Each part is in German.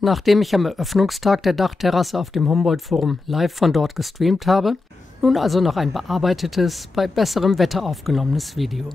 Nachdem ich am Eröffnungstag der Dachterrasse auf dem Humboldt-Forum live von dort gestreamt habe, nun also noch ein bearbeitetes, bei besserem Wetter aufgenommenes Video.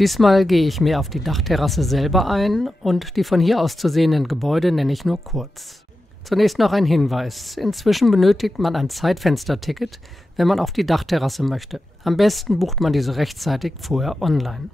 Diesmal gehe ich mehr auf die Dachterrasse selber ein und die von hier aus zu sehenden Gebäude nenne ich nur kurz. Zunächst noch ein Hinweis. Inzwischen benötigt man ein Zeitfensterticket, wenn man auf die Dachterrasse möchte. Am besten bucht man diese rechtzeitig vorher online.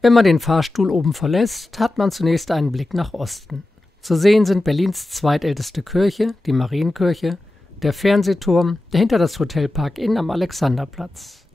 Wenn man den Fahrstuhl oben verlässt, hat man zunächst einen Blick nach Osten. Zu sehen sind Berlins zweitälteste Kirche, die Marienkirche, der Fernsehturm, dahinter das Hotelpark Inn am Alexanderplatz.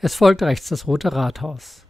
Es folgt rechts das Rote Rathaus.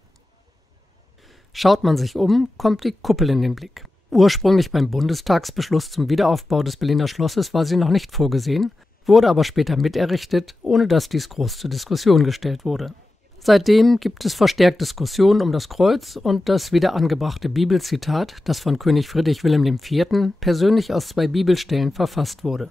Schaut man sich um, kommt die Kuppel in den Blick. Ursprünglich beim Bundestagsbeschluss zum Wiederaufbau des Berliner Schlosses war sie noch nicht vorgesehen, wurde aber später miterrichtet, ohne dass dies groß zur Diskussion gestellt wurde. Seitdem gibt es verstärkt Diskussionen um das Kreuz und das wieder angebrachte Bibelzitat, das von König Friedrich Wilhelm IV. persönlich aus zwei Bibelstellen verfasst wurde.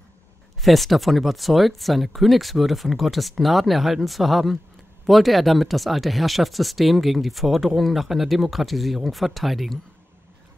Fest davon überzeugt, seine Königswürde von Gottes Gnaden erhalten zu haben, wollte er damit das alte Herrschaftssystem gegen die Forderungen nach einer Demokratisierung verteidigen.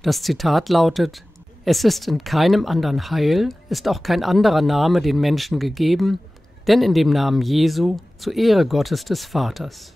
Das Zitat lautet Es ist in keinem anderen Heil, ist auch kein anderer Name den Menschen gegeben, denn in dem Namen Jesu zu Ehre Gottes des Vaters.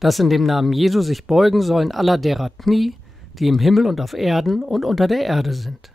Dass in dem Namen Jesu sich beugen sollen aller derer Knie, die im Himmel und auf Erden und unter der Erde sind.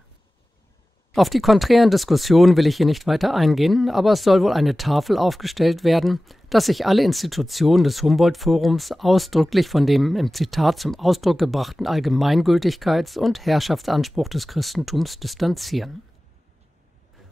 Auf die konträren Diskussionen will ich hier nicht weiter eingehen, aber es soll wohl eine Tafel aufgestellt werden, dass sich alle Institutionen des Humboldt-Forums ausdrücklich von dem im Zitat zum Ausdruck gebrachten Allgemeingültigkeits- und Herrschaftsanspruch des Christentums distanzieren.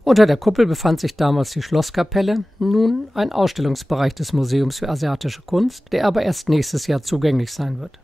Unter der Kuppel befand sich damals die Schlosskapelle, nun ein Ausstellungsbereich des Museums für asiatische Kunst, der aber erst nächstes Jahr zugänglich sein wird.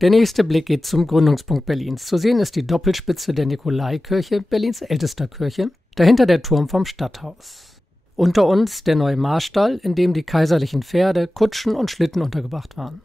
Der nächste Blick geht zum Gründungspunkt Berlins. Zu sehen ist die Doppelspitze der Nikolaikirche, Berlins ältester Kirche, dahinter der Turm vom Stadthaus. Unter uns der neue Marstall, in dem die kaiserlichen Pferde, Kutschen und Schlitten untergebracht waren.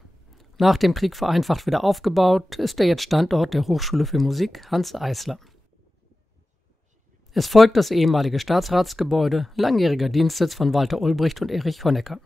Nach dem Krieg vereinfacht wieder aufgebaut, ist er jetzt Standort der Hochschule für Musik Hans Eisler. Es folgt das ehemalige Staatsratsgebäude, langjähriger Dienstsitz von Walter Ulbricht und Erich Honecker.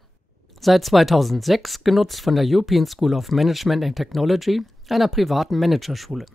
Seit 2006 genutzt von der European School of Management and Technology, einer privaten Managerschule.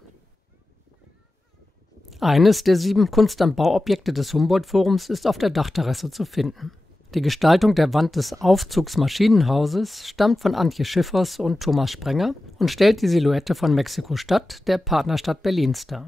Eines der sieben Kunst am Bauobjekte des Humboldt-Forums ist auf der Dachterrasse zu finden. Die Gestaltung der Wand des Aufzugsmaschinenhauses stammt von Antje Schiffers und Thomas Sprenger und stellt die Silhouette von Mexiko-Stadt, der Partnerstadt Berlins dar.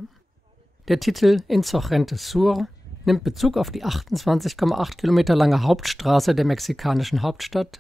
Der Titel Insurgente Sur nimmt Bezug auf die 28,8 Kilometer lange Hauptstraße der mexikanischen Hauptstadt,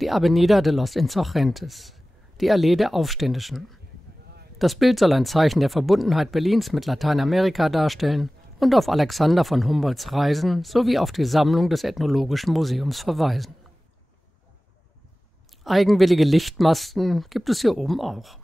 die Avenida de los Insurgentes, die Allee der Aufständischen. Das Bild soll ein Zeichen der Verbundenheit Berlins mit Lateinamerika darstellen und auf Alexander von Humboldts Reisen sowie auf die Sammlung des Ethnologischen Museums verweisen. Eigenwillige Lichtmasten gibt es hier oben auch.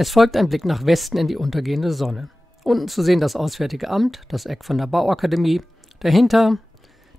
Es folgt ein Blick nach Westen in die untergehende Sonne. Unten zu sehen das Auswärtige Amt, das Eck von der Bauakademie, dahinter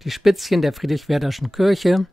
die Spitzchen der Friedrich-Werderschen Kirche,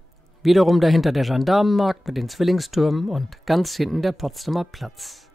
wiederum dahinter der Gendarmenmarkt mit den Zwillingstürmen und ganz hinten der Potsdamer Platz.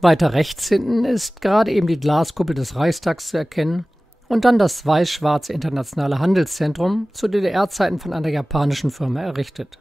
Weiter rechts hinten ist gerade eben die Glaskuppel des Reichstags zu erkennen und dann das weiß-schwarze internationale Handelszentrum zu DDR-Zeiten von einer japanischen Firma errichtet.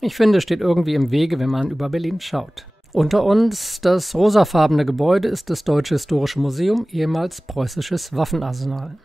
Ich finde, steht irgendwie im Wege, wenn man über Berlin schaut. Unter uns das rosafarbene Gebäude ist das Deutsche Historische Museum, ehemals preußisches Waffenarsenal.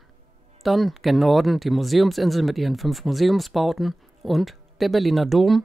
Dann gen Norden die Museumsinsel mit ihren fünf Museumsbauten und der Berliner Dom,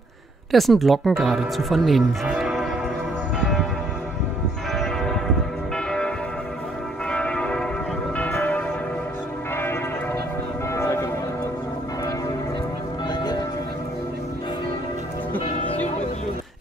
dessen Glocken gerade zu vernehmen sind.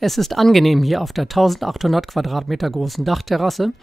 Es ist angenehm hier auf der 1800 Quadratmeter großen Dachterrasse.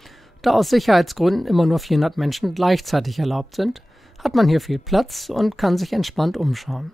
Da aus Sicherheitsgründen immer nur 400 Menschen gleichzeitig erlaubt sind, hat man hier viel Platz und kann sich entspannt umschauen.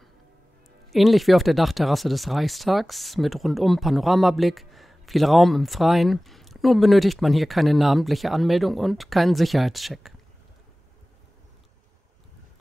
Ähnlich wie auf der Dachterrasse des Reichstags mit rundum Panoramablick, viel Raum im Freien, nur benötigt man hier keine namentliche Anmeldung und keinen Sicherheitscheck.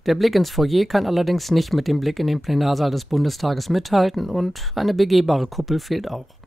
Der Blick ins Foyer kann allerdings nicht mit dem Blick in den Plenarsaal des Bundestages mithalten und eine begehbare Kuppel fehlt auch.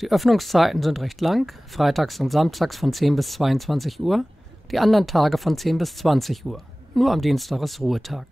Die Öffnungszeiten sind recht lang, freitags und samstags von 10 bis 22 Uhr, die anderen Tage von 10 bis 20 Uhr. Nur am Dienstag ist Ruhetag.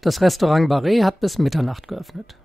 Das Restaurant Barret hat bis Mitternacht geöffnet.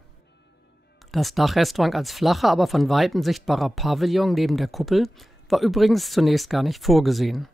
Das Dachrestaurant als flacher, aber von weitem sichtbarer Pavillon neben der Kuppel war übrigens zunächst gar nicht vorgesehen.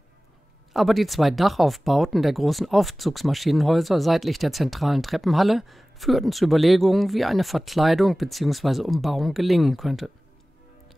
Aber die zwei Dachaufbauten der großen Aufzugsmaschinenhäuser seitlich der zentralen Treppenhalle führten zu Überlegungen, wie eine Verkleidung bzw. Umbauung gelingen könnte.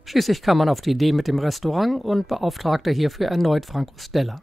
Schließlich kam man auf die Idee mit dem Restaurant und beauftragte hierfür erneut Franco Stella.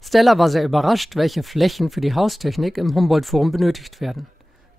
Stella war sehr überrascht, welche Flächen für die Haustechnik im Humboldt-Forum benötigt werden.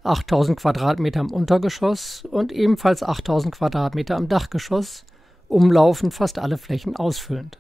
8000 Quadratmeter im Untergeschoss und ebenfalls 8000 Quadratmeter im Dachgeschoss, umlaufend fast alle Flächen ausfüllend.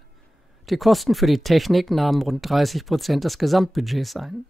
Die Kosten für die Technik nahmen rund 30 Prozent des Gesamtbudgets ein.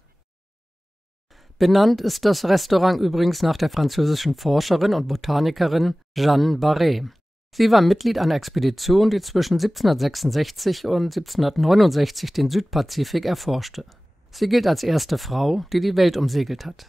Benannt ist das Restaurant übrigens nach der französischen Forscherin und Botanikerin Jeanne Barré. Sie war Mitglied einer Expedition, die zwischen 1766 und 1769 den Südpazifik erforschte. Sie gilt als erste Frau, die die Welt umsegelt hat.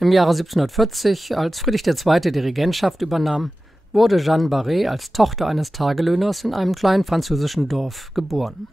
Im Jahre 1740, als Friedrich II. die Regentschaft übernahm, wurde Jeanne Barré als Tochter eines Tagelöhners in einem kleinen französischen Dorf geboren.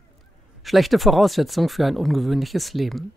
Schlechte Voraussetzung für ein ungewöhnliches Leben.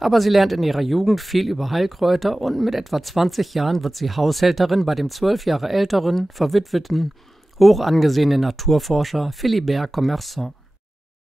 Aber sie lernt in ihrer Jugend viel über Heilkräuter und mit etwa 20 Jahren wird sie Haushälterin bei dem zwölf Jahre älteren, verwitweten, hoch angesehenen Naturforscher Philibert Commerçant.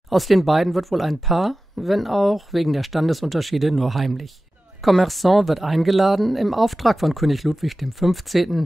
Aus den beiden wird wohl ein Paar, wenn auch wegen der Standesunterschiede nur heimlich. Commerçant wird eingeladen, im Auftrag von König Ludwig XV.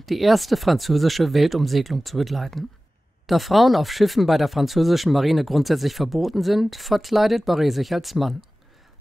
die erste französische Weltumsegelung zu begleiten. Da Frauen auf Schiffen bei der französischen Marine grundsätzlich verboten sind, verkleidet Barré sich als Mann.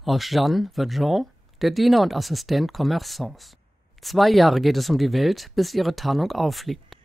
Aus Jeanne wird Jean, der Diener und Assistent Commerçants. Zwei Jahre geht es um die Welt, bis ihre Tarnung auffliegt.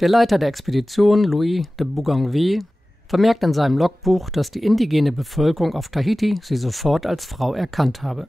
Der Leiter der Expedition, Louis de Bougainville, vermerkt in seinem Logbuch, dass die indigene Bevölkerung auf Tahiti sie sofort als Frau erkannt habe.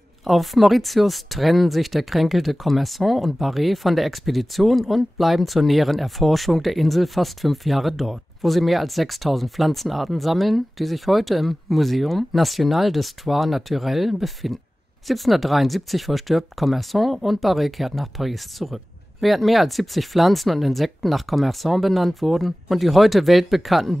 Auf Mauritius trennen sich der kränkelte Commerçant und Barré von der Expedition und bleiben zur näheren Erforschung der Insel fast fünf Jahre dort wo sie mehr als 6000 Pflanzenarten sammeln, die sich heute im Museum National d'Histoire Naturelle befinden. 1773 verstirbt Commerçant und Barré kehrt nach Paris zurück. Während mehr als 70 Pflanzen und Insekten nach Commerçant benannt wurden und die heute weltbekannten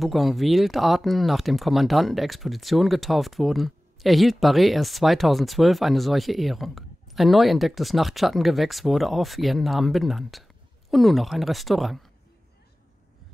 Bougainville-Arten nach dem Kommandanten der Expedition getauft wurden, erhielt Barré erst 2012 eine solche Ehrung. Ein neu entdecktes Nachtschattengewächs wurde auf ihren Namen benannt. Und nun noch ein Restaurant.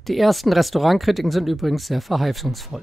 Die ersten Restaurantkritiken sind übrigens sehr verheißungsvoll.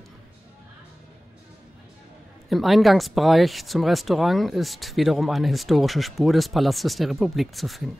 Im Eingangsbereich zum Restaurant ist wiederum eine historische Spur des Palastes der Republik zu finden.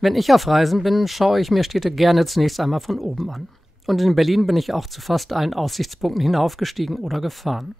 Wenn ich auf Reisen bin, schaue ich mir Städte gerne zunächst einmal von oben an. Und in Berlin bin ich auch zu fast allen Aussichtspunkten hinaufgestiegen oder gefahren.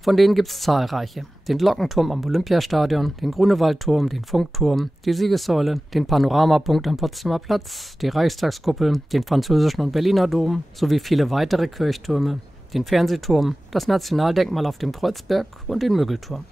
Von denen gibt es zahlreiche. Den Glockenturm am Olympiastadion, den Grunewaldturm, den Funkturm, die Siegessäule, den Panoramapunkt am Potsdamer Platz, die Reichstagskuppel, den französischen und Berliner Dom sowie viele weitere Kirchtürme, den Fernsehturm, das Nationaldenkmal auf dem Kreuzberg und den Müggelturm.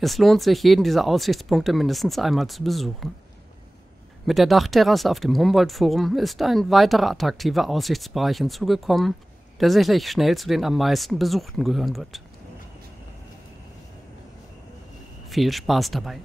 Es lohnt sich, jeden dieser Aussichtspunkte mindestens einmal zu besuchen. Mit der Dachterrasse auf dem Humboldt-Forum ist ein weiterer attraktiver Aussichtsbereich hinzugekommen, der sicherlich schnell zu den am meisten besuchten gehören wird. Viel Spaß dabei!